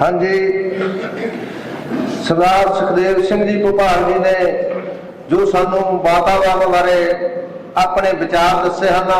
ਹਾਂਜੀ। ਸਰਦਾਰ ਸੁਖਦੇਵ ਸਿੰਘ ਜੀ ਭੋਪਾਲ ਜੀ ਨੇ ਜੋ ਸਾਨੂੰ ਵਾਤਾਵਰਣ ਬਾਰੇ ਆਪਣੇ ਵਿਚਾਰ ਦੱਸੇ ਹਨ,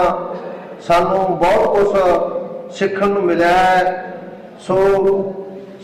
ਸਾਨੂੰ ਬਹੁਤ ਕੁਝ ਸਿੱਖਣ ਨੂੰ ਮਿਲਿਆ ਹੈ। ਸੋ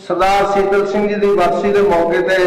ਸਰਦਾਰ ਸੀਤਲ ਸਿੰਘ ਜੀ ਦੀ ਵਰਸੀ ਦੇ ਮੌਕੇ ਤੇ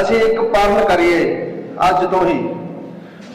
ਅਸੀਂ ਇੱਕ ਪਰਨ ਕਰੀਏ ਅੱਜ ਤੋਂ ਹੀ,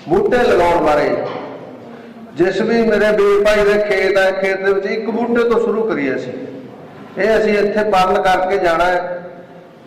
ਬੂਟੇ ਲਗਾਉਣ ਬਾਰੇ। ਜਿਸ ਵੀ ਮੇਰੇ ਵੀਰ ਭਾਈ ਦੇ ਖੇਤ ਹੈ, ਖੇਤ ਦੇ ਵਿੱਚ ਇੱਕ ਬੂਟੇ ਤੋਂ ਸ਼ੁਰੂ ਕਰੀਏ ਅਸੀਂ। ਇਹ ਅਸੀਂ ਇੱਥੇ ਪਾਲਣ ਕਰਕੇ ਜਾਣਾ ਹੈ।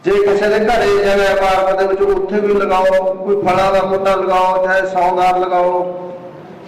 ਜੇ ਕਿਸੇ ਦੇ ਘਰੇ ਜਗ੍ਹਾ ਪਾਰਕ ਦੇ ਵਿੱਚ ਉੱਥੇ ਵੀ ਲਗਾਓ, ਕੋਈ ਫਲਾਂ ਦਾ ਬੂਟਾ ਲਗਾਓ, ਚਾਹੇ ਸੌਂਦਾਰ ਲਗਾਓ,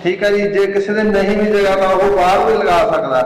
ਠੀਕ ਹੈ ਜੀ। ਜੇ ਕਿਸੇ ਦੇ ਨਹੀਂ ਵੀ ਜਗ੍ਹਾ ਤਾਂ ਉਹ ਬਾਹਰ ਵੀ ਲਗਾ ਸਕਦਾ।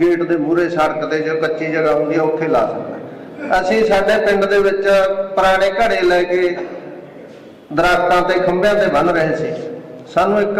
ਗੇਟ ਦੇ ਮੂਹਰੇ, ਸੜਕ ਤੇ ਜੇ ਕੱਚੀ ਜਗ੍ਹਾ ਹੁੰਦੀ ਹੈ ਉੱਥੇ ਲਾ ਸਕਦਾ। ਅਸੀਂ ਸਾਡੇ ਪਿੰਡ ਦੇ ਵਿੱਚ ਪੁਰਾਣੇ ਘੜੇ ਲੈ ਕੇ ਦਰਖਤਾਂ ਤੇ ਖੰਭਿਆਂ ਤੇ ਬੰਨ ਰਹੇ ਸੀ। ਸਾਨੂੰ ਇੱਕ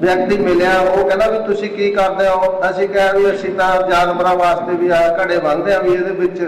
ਵਿਅਕਤੀ ਮਿਲਿਆ, ਉਹ ਕਹਿੰਦਾ ਵੀ ਤੁਸੀਂ ਕੀ ਕਰਦੇ ਹੋ? ਅਸੀਂ ਕਿਹਾ ਵੀ ਅਸੀਂ ਤਾਂ ਜਾਨਵਰਾਂ ਵਾਸਤੇ ਵੀ ਆ, ਘੜੇ ਬੰਨਦੇ ਆ ਵੀ ਇਹਦੇ ਵਿੱਚ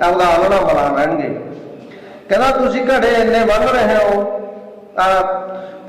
ਆਪਦਾ ਆਲਣਾ ਬਣਾ ਲੈਣਗੇ। ਕਹਿੰਦਾ, ਤੁਸੀਂ ਘੜੇ ਇੰਨੇ ਬੰਨ ਰਹੇ ਹੋ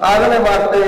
ਆਲਣੇ ਵਾਸਤੇ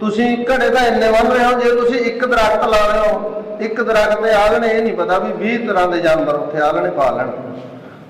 ਤੁਸੀਂ ਘੜੇ ਤਾਂ ਇੰਨੇ ਬੰਨ ਰਹੇ ਹੋ, ਜੇ ਤੁਸੀਂ ਇੱਕ ਦਰਖਤ ਲਾ ਰਹੇ ਹੋ, ਇੱਕ ਦਰਖਤ ਦੇ ਆਲਣੇ ਇਹ ਨਹੀਂ ਪਤਾ ਵੀ 20 ਤਰ੍ਹਾਂ ਦੇ ਜਾਨਵਰ ਉੱਥੇ ਆਲਣੇ ਪਾ ਲੈਣ।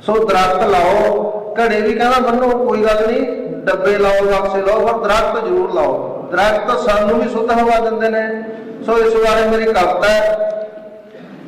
ਸੋ ਦਰਖਤ ਲਾਓ, ਘੜੇ ਵੀ ਕਹਿੰਦਾ ਬੰਨੋ ਕੋਈ ਗੱਲ ਨਹੀਂ, ਡੱਬੇ ਲਾਓ ਬਕਸੇ ਲਾਓ, ਪਰ ਦਰਖਤ ਜ਼ਰੂਰ ਲਾਓ। ਦਰਖਤ ਸਾਨੂੰ ਵੀ ਸੁੱਧ ਹਵਾ ਦਿੰਦੇ ਨੇ। ਸੋ ਇਸ ਬਾਰੇ ਮੇਰੀ ਕਵਿਤਾ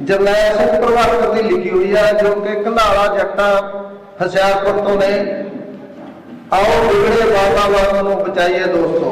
ਜਰਨੈਲ ਸਿੰਘ ਪ੍ਰਭਾਕਰ ਦੀ ਲਿਖੀ ਹੋਈ ਹੈ, ਜੋ ਕਿ ਕੰਧਾਲਾ ਜੱਟਾਂ ਹਸਿਆਰਪੁਰ ਤੋਂ ਨੇ। ਆਓ ਵਿਗੜੇ ਵਾਤਾਵਰਣ ਨੂੰ ਬਚਾਈਏ ਦੋਸਤੋ।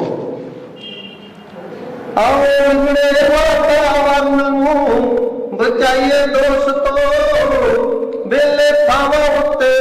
ਆਓ ਵਿਗੜੇ ਵਾਤਾਵਰਣ ਨੂੰ ਬਚਾਈਏ ਦੋਸਤੋ। ਬੇਲੇ ਥਾਵਾਂ ਉੱਤੇ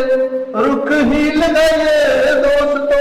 ਰੁੱਖ ਹੀ ਲਗਾਈਏ ਦੋਸਤੋ।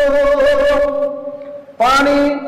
ਪਾਣੀ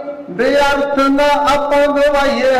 ਬੇਅਰਥ ਨਾ ਆਪਾਂ ਗਵਾਈਏ।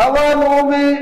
ਹਵਾ ਨੂੰ ਵੀ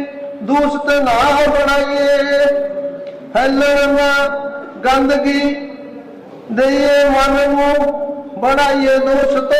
ਦੂਸ਼ਿਤ ਨਾ ਬਣਾਈਏ। ਹੈਲਣ ਨਾ ਗੰਦਗੀ ਦਈਏ, ਮਨ ਨੂੰ ਬਣਾਈਏ ਦੋਸਤੋ।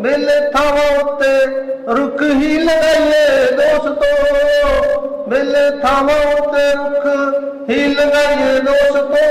ਮੇਲੇ ਥਾਵਾਂ ਉੱਤੇ ਰੁੱਖ ਹੀ ਲਗਾਈਏ ਦੋਸਤੋ। ਮੇਲੇ ਥਾਵਾਂ ਉੱਤੇ ਰੁੱਖ ਹੀ ਲਗਾਈਏ ਦੋਸਤੋ।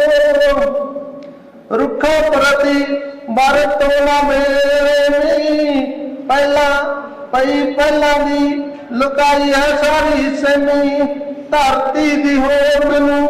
ਰੁੱਖਾਂ ਪ੍ਰਤੀ ਵਰਤੋਂ ਮੇਰੀ ਪਹਿਲਾਂ ਪਈ ਪਹਿਲਾਂ ਦੀ ਲੁਕਾਈ ਹੈ ਸਾਰੀ ਸੈਮੀ। ਧਰਤੀ ਦੀ ਹੋਂਦ ਨੂੰ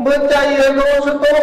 ਬਚਾਈਏ ਦੋਸਤੋ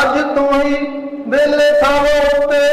ਅੱਜ ਤੋਂ ਹੀ ਵੇਲੇ ਥਾਵਾਂ ਉੱਤੇ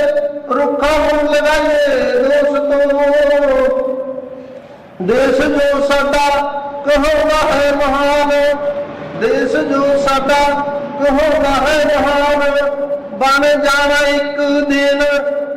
ਰੁੱਖਾਂ ਨੂੰ ਲਗਾਈਏ ਦੋਸਤੋ ਦੇਸ਼ ਜੋ ਸਾਡਾ ਕਹੋਗਾ ਹੈ ਮਹਾਨ, ਦੇਸ਼ ਜੋ ਸਾਡਾ ਕਹੋਗਾ ਹੈ ਮਹਾਨ ਬਣ ਜਾਣਾ ਇੱਕ ਦਿਨ,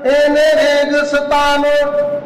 ਇਹਨੇ ਰੇਗਿਸਤਾਨ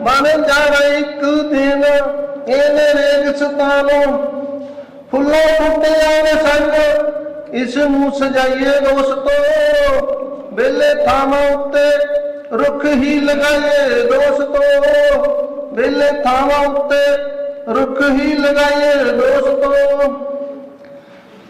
ਬਣ ਜਾਣਾ ਇੱਕ ਦਿਨ, ਇਹਨੇ ਰੇਗਿਸਤਾਨ ਫੁੱਲਾਂ ਬੂਟਿਆਂ ਦੇ ਸੰਗ ਇਸ ਨੂੰ ਸਜਾਈਏ ਦੋਸਤੋ ਬੇਲੇ ਥਾਵਾਂ ਉੱਤੇ ਰੁੱਖ ਹੀ ਲਗਾਈਏ ਦੋਸਤੋ ਬੇਲੇ ਥਾਵਾਂ ਉੱਤੇ ਰੁੱਖ ਹੀ ਲਗਾਈਏ ਦੋਸਤੋ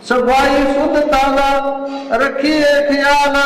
ਸਫ਼ਾਈ ਸੁੱਧਤਾ ਦਾ ਰੱਖੀਏ ਖਿਆਲ,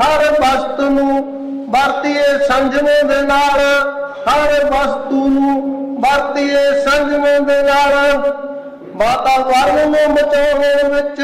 ਹਰ ਵਸਤ ਨੂੰ ਵਰਤੀਏ ਸੰਜਮ ਦੇ ਨਾਲ, ਹਰ ਵਸਤੂ ਨੂੰ ਵਰਤੀਏ ਸੰਜਮ ਦੇ ਨਾਲ। ਵਾਤਾਵਰਣ ਨੂੰ ਬਚਾਉਣ ਵਿੱਚ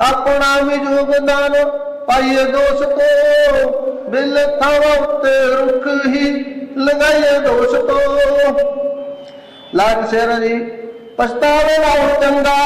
ਆਪਣਾ ਵੀ ਯੋਗਦਾਨ ਪਾਈਏ ਦੋਸਤੋ, ਬਿਲ ਥਾਵਾਂ ਉੱਤੇ ਰੁੱਖ ਹੀ ਲਗਾਈਏ ਦੋਸਤੋ। ਲਾਗ ਸੇਰਾ ਜੀ, ਪਛਤਾਵੇ ਨਾਲੋਂ ਚੰਗਾ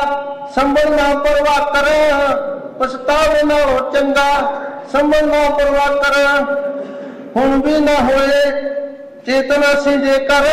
ਸੰਭਲ ਨਾ ਪਰਵਾਹ ਕਰ। ਪਛਤਾਵੇ ਨਾਲੋਂ ਚੰਗਾ ਸੰਭਲ ਨਾ ਪਰਵਾਹ ਕਰ। ਹੁਣ ਵੀ ਨਾ ਹੋਏ ਚੇਤਨ ਅਸੀਂ ਜੇਕਰ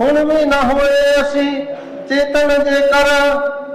ਹੁਣ ਵੀ ਨਾ ਹੋਏ ਅਸੀਂ ਚੇਤਨ ਜੇਕਰ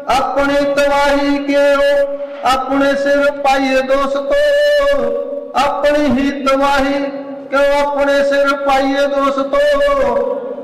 ਆਪਣੀ ਤਵਾਹੀ ਕਿਉ? ਆਪਣੇ ਸਿਰ ਪਾਈਏ ਦੋਸਤੋ ਆਪਣੀ ਹੀ ਤਵਾਹੀ ਕਿਉਂ? ਆਪਣੇ ਸਿਰ ਪਾਈਏ ਦੋਸਤੋ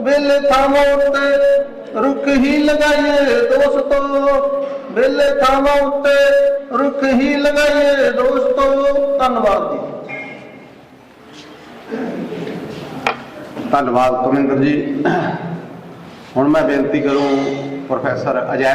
ਵੇਲੇ ਥਾਵਾਂ ਉੱਤੇ ਰੁੱਖ ਹੀ ਲਗਾਈਏ ਦੋਸਤੋ। ਵੇਲੇ ਥਾਵਾਂ ਉੱਤੇ ਰੁੱਖ ਹੀ ਲਗਾਈਏ ਦੋਸਤੋ। ਧੰਨਵਾਦ ਜੀ। ਧੰਨਵਾਦ ਤੁਰਿੰਦਰ ਜੀ। ਹੁਣ ਮੈਂ ਬੇਨਤੀ ਕਰੂੰ ਪ੍ਰੋਫੈਸਰ ਅਜੈ